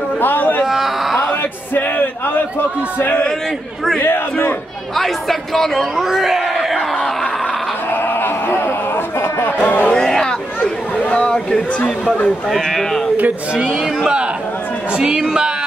Alex, Alex seven, Alex fucking seven. Ready? Three, Yeah, two, man. Isaac on a che cimba del Yeah. Que chimba! Chimba!